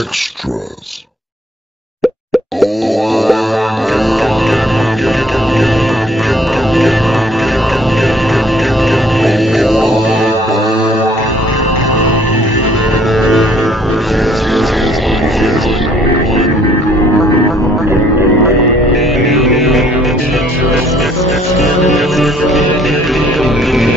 Extras.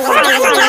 Oh, my God.